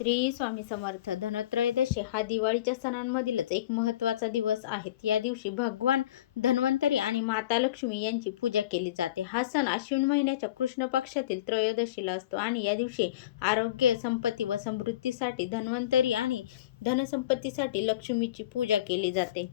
श्री स्वामी समर्थ धनत्रयोदशी हा दिवाळीच्या सणांमधीलच एक महत्त्वाचा दिवस आहे. या दिवशी भगवान धन्वंतरी आणि माता लक्ष्मी यांची पूजा केली जाते. हा सण आश्विन महिन्याच्या कृष्ण पक्षातील त्रयोदशीला असतो आणि या दिवशी आरोग्य संपत्ती व समृद्धीसाठी धन्वंतरी आणि धनसंपत्तीसाठी लक्ष्मीची पूजा केली जाते.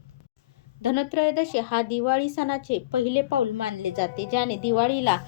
धनत्रयोदशी हा दिवाळी सणाचे पहिले पाऊल मानले जाते ज्याने दिवाळीला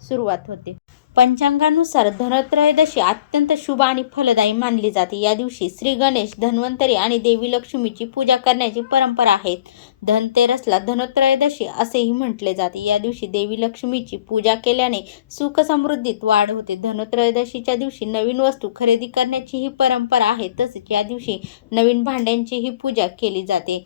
सुरुवात होते. पंचांगानुसार धनत्रयोदशी अत्यंत शुभ आणि फलदायी मानली जाते. या दिवशी श्री गणेश धन्वंतरी आणि देवी लक्ष्मीची पूजा करण्याची परंपरा आहे. धनतेरसला धनोत्रयोदशी असेही म्हटले जाते. या दिवशी देवी लक्ष्मीची पूजा केल्याने सुख समृद्धीत वाढ होते. धनोत्रयोदशीच्या दिवशी नवीन वस्तू खरेदी करण्याची ही परंपरा आहे. तसेच या दिवशी नवीन भांड्यांचीही पूजा केली जाते.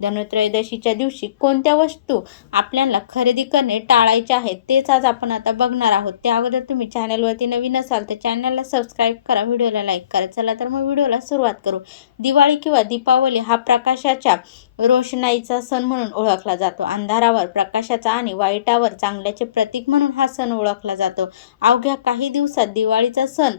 धनोत्रयोदशीच्या दिवशी कोणत्या वस्तू आपल्याला खरेदी करणे टाळायचे आहेत तेच आज आपण आता बघणार आहोत. त्या अगोदर तुम्ही चॅनलवरती नवीन असाल तर चॅनलला सबस्क्राईब करा व्हिडिओला लाईक करा. चला तर मग व्हिडिओला सुरुवात करू. दिवाळी किंवा दीपावली हा प्रकाशाच्या रोषणाईचा सण म्हणून ओळखला जातो. अंधारावर प्रकाशाचा आणि वाईटावर चांगल्याचे प्रतीक म्हणून हा सण ओळखला जातो. अवघ्या काही दिवसात दिवाळीचा सण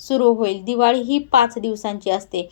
सुरू होईल. दिवाळी ही पाच दिवसांची असते.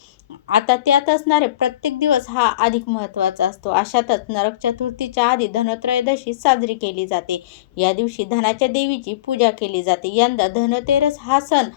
आता त्यात असणारे प्रत्येक दिवस हा अधिक महत्त्वाचा असतो. अशातच नरक चतुर्थीच्या आधी धनत्रयोदशी साजरी केली जाते. या दिवशी धनाच्या देवीची पूजा केली जाते. यंदा धनतेरस हा सण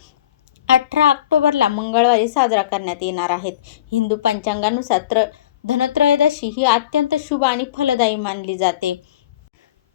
अठरा ऑक्टोबरला मंगळवारी साजरा करण्यात येणार आहेत हिंदू पंचांगानुसार त्र धनत्रयोदशी ही अत्यंत शुभ आणि फलदायी मानली जाते.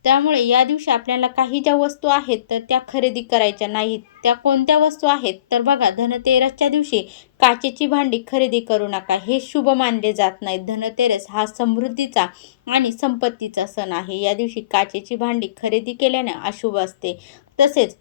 त्यामुळे या दिवशी आपल्याला काही ज्या वस्तू आहेत तर त्या खरेदी करायच्या नाहीत. त्या कोणत्या वस्तू आहेत? तर बघा धनतेरसच्या दिवशी काचेची भांडी खरेदी करू नका. हे शुभ मानले जात नाहीत. धनतेरस हा समृद्धीचा आणि संपत्तीचा सण आहे. या दिवशी काचेची भांडी खरेदी केल्याने अशुभ असते. तसेच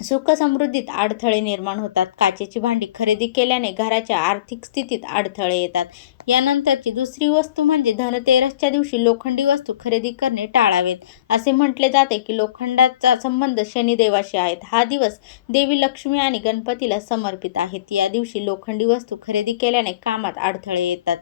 सुख समृद्धीत अडथळे निर्माण होतात. काचेची भांडी खरेदी केल्याने घराच्या आर्थिक स्थितीत अडथळे येतात. यानंतरची दुसरी वस्तू म्हणजे धनतेरसच्या दिवशी लोखंडी वस्तू खरेदी करणे टाळावेत. असे म्हटले जाते की लोखंडाचा संबंध शनिदेवाशी आहेत. हा दिवस देवी लक्ष्मी आणि गणपतीला समर्पित आहेत. या दिवशी लोखंडी वस्तू खरेदी केल्याने कामात अडथळे येतात.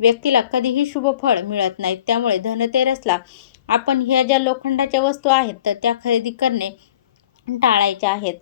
व्यक्तीला कधीही शुभ फळ मिळत नाहीत. त्यामुळे धनतेरसला आपण ह्या ज्या लोखंडाच्या वस्तू आहेत तर त्या खरेदी करणे टाळायच्या आहेत.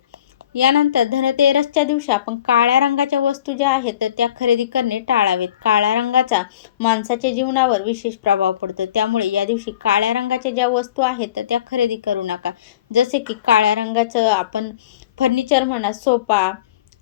यानंतर धनतेरसच्या दिवशी आपण काळ्या रंगाच्या वस्तू ज्या आहेत तर त्या खरेदी करणे टाळावेत. काळ्या रंगाचा माणसाच्या जीवनावर विशेष प्रभाव पडतो. त्यामुळे या दिवशी काळ्या रंगाच्या ज्या वस्तू आहेत तर त्या खरेदी करू नका. जसे की काळ्या रंगाचं आपण फर्निचर म्हणा सोफा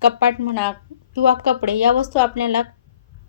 कपाट म्हणा किंवा कपडे या वस्तू आपल्याला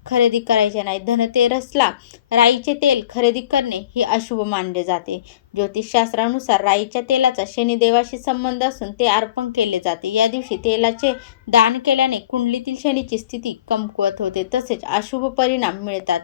खरेदी करायचे नाही. धनतेरसला राईचे तेल खरेदी करणे हे अशुभ मानले जाते. ज्योतिषशास्त्रानुसार राईच्या तेलाचा शनिदेवाशी संबंध असून ते अर्पण केले जाते. या दिवशी तेलाचे दान केल्याने कुंडलीतील शनीची स्थिती कमकुवत होते. तसेच अशुभ परिणाम मिळतात.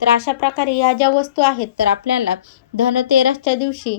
तर अशा प्रकारे ह्या ज्या वस्तू आहेत तर आपल्याला धनतेरसच्या दिवशी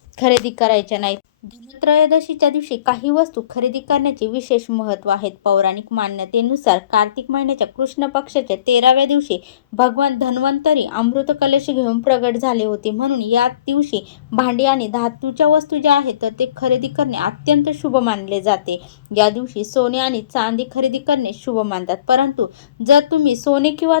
खरेदी करायच्या नाहीत. धनत्रयोदशीच्या दिवशी काही वस्तू खरेदी करण्याचे विशेष महत्त्व आहेत. पौराणिक मान्यतेनुसार कार्तिक महिन्याच्या कृष्ण पक्षाच्या तेराव्या दिवशी भगवान धन्वंतरी अमृत कलश घेऊन प्रगट झाले होते. म्हणून या दिवशी भांडी आणि धातूच्या वस्तू ज्या आहेत तर ते खरेदी करणे अत्यंत शुभ मानले जाते. या दिवशी सोने आणि चांदी खरेदी करणे शुभ मानतात. परंतु जर तुम्ही सोने किंवा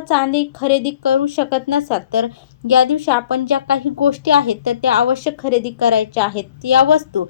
चांदी खरेदी करू शकत नसाल तर या दिवशी आपण ज्या काही गोष्टी आहेत तर त्या आवश्यक खरेदी करायच्या आहेत. या वस्तू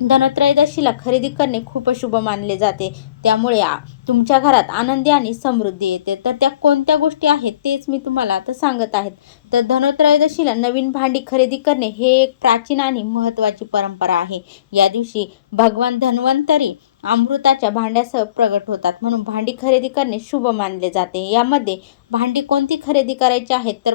धनत्रयोदशीला खरेदी करणे खूप शुभ मानले जाते. त्यामुळे तुमच्या घरात आनंदी आणि समृद्धी येते. तर त्या कोणत्या गोष्टी आहेत तेच मी तुम्हाला आता सांगत आहेत. तर धनोत्रयोदशीला नवीन भांडी खरेदी करणे हे एक प्राचीन आणि महत्त्वाची परंपरा आहे. या दिवशी भगवान धन्वंतरी अमृताच्या भांड्यासह प्रगट होतात. म्हणून भांडी खरेदी करणे शुभ मानले जाते. यामध्ये भांडी कोणती खरेदी करायची आहेत? तर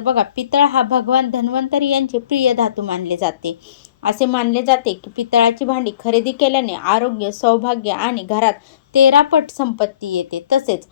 बघा पितळ हा भगवान धन्वंतरी यांचे प्रिय धातू मानले जाते. असे मानले जाते की पितळाची भांडी खरेदी केल्याने आरोग्य सौभाग्य आणि घरात तेरापट संपत्ती येते. तसेच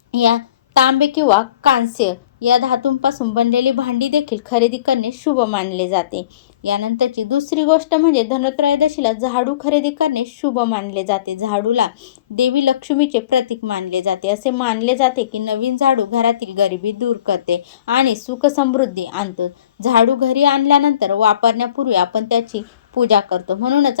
या तांबे किंवा कांस्य या धातूंपासून बनलेली भांडी देखील खरेदी करणे शुभ मानले जाते. यानंतरची दुसरी गोष्ट म्हणजे धनत्रयोदशीला झाडू खरेदी करणे शुभ मानले जाते. झाडूला देवी लक्ष्मीचे प्रतीक मानले जाते. असे मानले जाते की नवीन झाडू घरातील गरिबी दूर करते आणि सुख समृद्धी आणतो. झाडू घरी आणल्यानंतर वापरण्यापूर्वी आपण त्याची पूजा करतो. म्हणूनच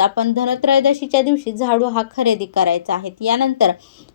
आपण धनत्रयोदशीच्या दिवशी झाडू हा खरेदी करायचा आहे. यानंतर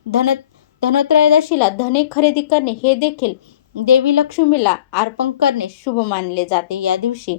धन धनत्रयोदशीला धने खरेदी करणे हे देखील देवी लक्ष्मीला अर्पण करणे शुभ मानले जाते. या दिवशी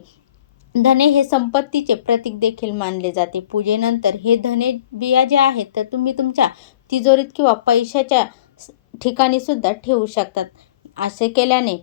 धने हे संपत्तीचे प्रतीक देखील मानले जाते. पूजेनंतर हे धने बिया जे आहेत तर तुम्ही तुमच्या तिजोरीत किंवा पैशाच्या ठिकाणी सुद्धा ठेवू शकतात. असे केल्याने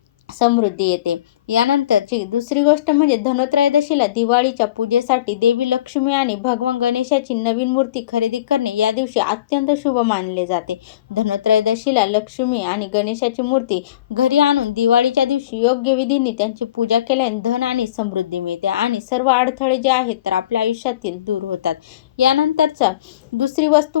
समृद्धी येते. यानंतरची दुसरी गोष्ट म्हणजे धनोत्रयोदशीला दिवाळीच्या पूजेसाठी देवी लक्ष्मी आणि भगवान गणेशाची नवीन मूर्ती खरेदी करणे या दिवशी अत्यंत शुभ मानले जाते. धनोत्रयोदशीला लक्ष्मी आणि गणेशाची मूर्ती घरी आणून दिवाळीच्या दिवशी योग्य विधीने त्यांची पूजा केल्याने धन आणि समृद्धी मिळते आणि सर्व अडथळे जे आहेत तर आपल्या आयुष्यातील दूर होतात. यानंतरचा दुसरी वस्तू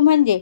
म्हणजे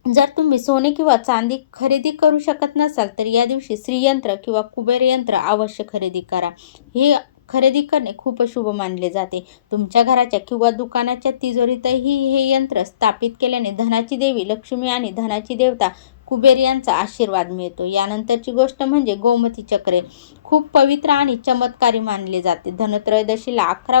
जर तुम्ही सोने किंवा चांदी खरेदी करू शकत नसाल तर या दिवशी श्रीयंत्र किंवा कुबेर यंत्र अवश्य खरेदी करा. हे खरेदी करणे खूप शुभ मानले जाते. तुमच्या घराच्या किंवा दुकानाच्या तिजोरीतही हे यंत्र स्थापित केल्याने धनाची देवी लक्ष्मी आणि धनाची देवता कुबेर यांचा आशीर्वाद मिळतो. यानंतरची गोष्ट म्हणजे गोमती चक्रे. खूप पवित्र आणि चमत्कारी मानले जाते. धनत्रयोदशीला अकरा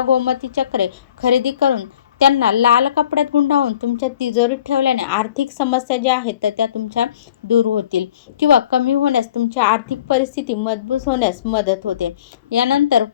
गोमती चक्रे खरेदी करून त्यांना लाल कपड्यात गुंडाळून तुमच्या तिजोरीत ठेवल्याने आर्थिक समस्या ज्या आहेत तर त्या तुमच्या दूर होतील किंवा कमी होण्यास तुमची आर्थिक परिस्थिती मजबूत होण्यास मदत होते. यानंतर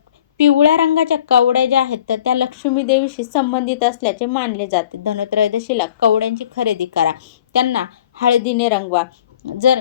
पिवळ्या रंगाच्या कवड्या ज्या आहेत तर त्या लक्ष्मी देवीशी संबंधित असल्याचे मानले जाते. धनत्रयोदशीला कवड्यांची खरेदी करा. त्यांना हळदीने रंगवा. जर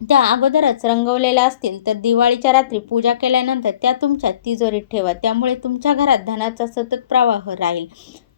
त्या अगोदरच रंगवलेल्या असतील तर दिवाळीच्या रात्री पूजा केल्यानंतर त्या तुमच्या तिजोरीत ठेवा. त्यामुळे तुमच्या घरात धनाचा सतत प्रवाह राहील.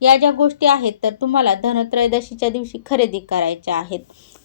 या ज्या गोष्टी आहेत तर तुम्हाला धनत्रयोदशीच्या दिवशी खरेदी करायच्या आहेत.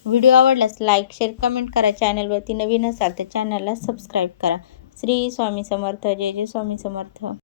व्हिडिओ आवडल्यास लाईक शेअर कमेंट करा. चॅनलवरती नवीन असाल तर चॅनलला सबस्क्राईब करा. श्री स्वामी समर्थ. जय जय स्वामी समर्थ.